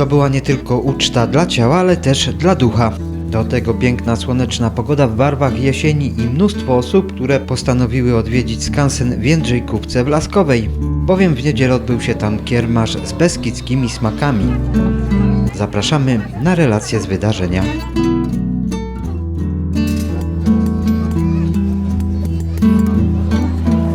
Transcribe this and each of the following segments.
To była nie tylko uczta dla ciała, ale też dla ducha. Do tego piękna słoneczna pogoda w barwach jesieni i mnóstwo osób, które postanowiły odwiedzić skansen w Jędrzejkówce w Laskowej, bowiem w niedzielę odbył się tam kiermasz z beskidzkimi smakami. Zapraszamy na relacje z wydarzenia.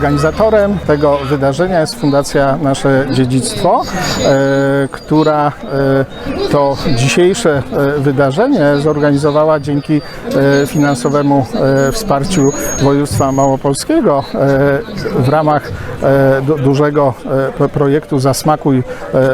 Organizatorem tego wydarzenia jest Fundacja Nasze Dziedzictwo, e, która e, to dzisiejsze e, wydarzenie zorganizowała dzięki finansowemu wsparciu województwa małopolskiego w ramach du- dużego pro- projektu Zasmakuj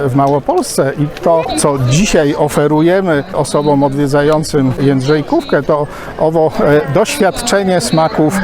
w Małopolsce. I to, co dzisiaj oferujemy osobom odwiedzającym Jędrzejkówkę, to owo doświadczenie smaków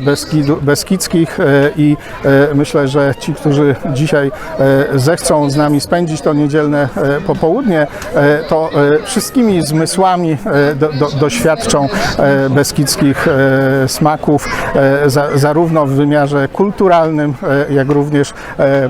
Beskidu, beskidzkich i e, myślę, że ci, którzy dzisiaj e, zechcą z nami spędzić to niedzielne e, popołudnie, e, to e, wszystkimi zmysłami e, do, do, doświadczą e, beskidzkich e, smaków, e, za, zarówno w wymiarze kulturalnym, e, jak również e, e,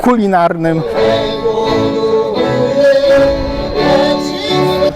kulinarnym.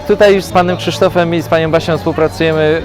Tutaj już z panem Krzysztofem i z panią Basią współpracujemy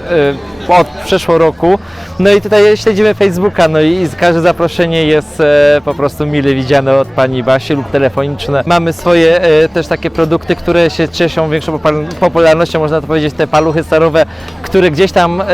y, od przeszło roku. No i tutaj śledzimy Facebooka, no i każde zaproszenie jest e, po prostu mile widziane od pani Basi lub telefoniczne. Mamy swoje e, też takie produkty, które się cieszą większą popul- popularnością, można to powiedzieć, te paluchy starowe, które gdzieś tam e,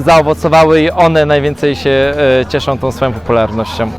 zaowocowały i one najwięcej się e, cieszą tą swoją popularnością.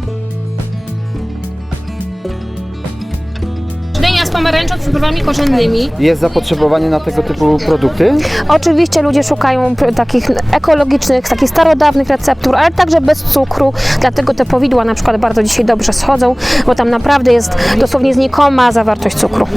Pomarańczą z korzennymi. Jest zapotrzebowanie na tego typu produkty? Oczywiście ludzie szukają takich ekologicznych, takich starodawnych receptur, ale także bez cukru, dlatego te powidła na przykład bardzo dzisiaj dobrze schodzą, bo tam naprawdę jest dosłownie znikoma zawartość cukru.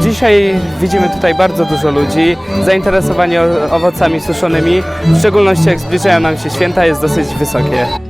Dzisiaj widzimy tutaj bardzo dużo ludzi. Zainteresowanie o- owocami suszonymi, w szczególności jak zbliżają nam się święta, jest dosyć wysokie.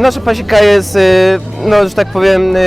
Nasza pasika jest, y, no że tak powiem, y,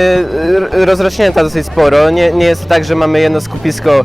y, rozrośnięta dosyć sporo. Nie, nie jest tak, że mamy jedno skupisko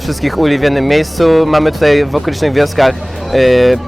wszystkich uli w jednym miejscu. Mamy tutaj w okolicznych wioskach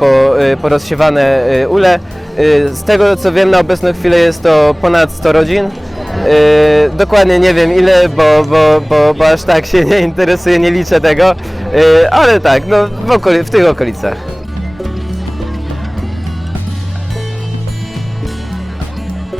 po, porozsiewane ule. Z tego co wiem na obecną chwilę jest to ponad 100 rodzin. Dokładnie nie wiem ile, bo, bo, bo, bo aż tak się nie interesuję, nie liczę tego, ale tak, no w, okoli, w tych okolicach.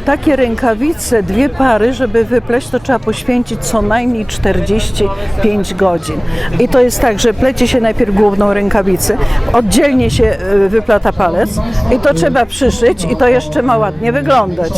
Takie rękawice, dwie pary, żeby wypleść, to trzeba poświęcić co najmniej 45 godzin. I to jest tak, że plecie się najpierw główną rękawicę, oddzielnie się e, wyplata palec i to trzeba przyszyć i to jeszcze ma ładnie wyglądać.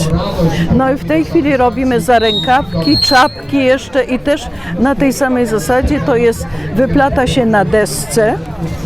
No i w tej chwili robimy za rękawki, czapki jeszcze i też na tej samej zasadzie to jest wyplata się na desce.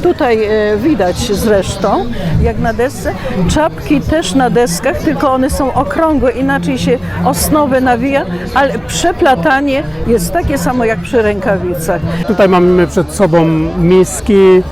Tutaj e, widać zresztą, jak na desce. Czapki też na deskach, tylko one są okrągłe, inaczej się osnowy nawija, ale przeplatanie jest takie samo jak przy rękawicach. Tutaj mamy przed sobą miski,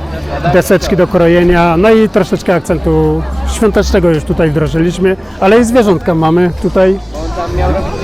deseczki do krojenia, no i troszeczkę akcentu świątecznego już tutaj wdrożyliśmy, ale i zwierzątka mamy tutaj,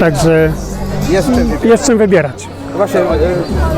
także Jest czym wybrać. jest czym wybierać. Właśnie, y,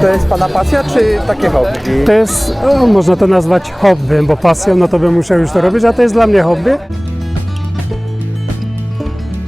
to jest Pana pasja, czy takie hobby? To jest, o, można to nazwać hobby, bo pasją, no to bym musiał już to robić, a to jest dla mnie hobby.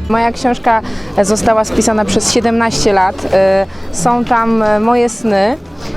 Moja książka została spisana przez 17 lat. E, Są tam e, moje sny.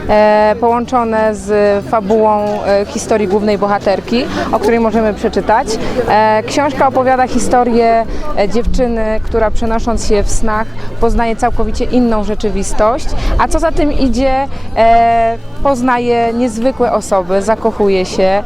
e, Połączone z fabułą historii głównej bohaterki, o której możemy przeczytać. Książka opowiada historię dziewczyny, która przenosząc się w snach poznaje całkowicie inną rzeczywistość, a co za tym idzie, poznaje niezwykłe osoby, zakochuje się,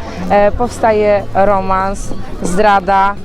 powstaje romans, zdrada,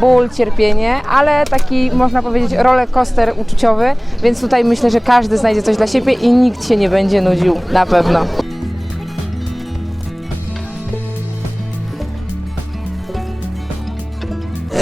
ból, cierpienie, ale taki można powiedzieć roller coaster uczuciowy, więc tutaj myślę, że każdy znajdzie coś dla siebie i nikt się nie będzie nudził na pewno.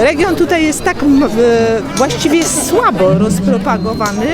Region tutaj jest tak właściwie słabo rozpropagowany,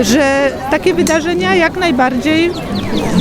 że takie wydarzenia jak najbardziej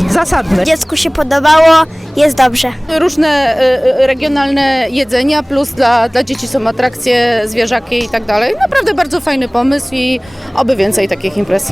zasadne. Dziecku się podobało, jest dobrze. Różne e, regionalne jedzenia, plus dla, dla dzieci są atrakcje, zwierzaki i tak dalej. Naprawdę bardzo fajny pomysł i oby więcej takich imprez.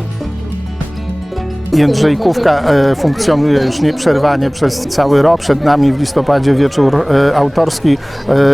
Jędrzejkówka e, funkcjonuje już nieprzerwanie przez cały rok. Przed nami w listopadzie wieczór e, autorski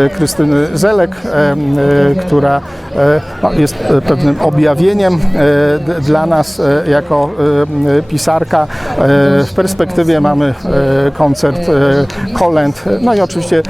e, Krystyny Zelek, która no, jest pewnym objawieniem dla nas jako pisarka. W perspektywie mamy koncert kolęd, no i oczywiście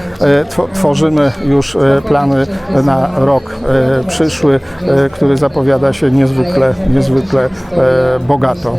tw- tworzymy już plany na rok przyszły, który zapowiada się niezwykle, niezwykle bogato.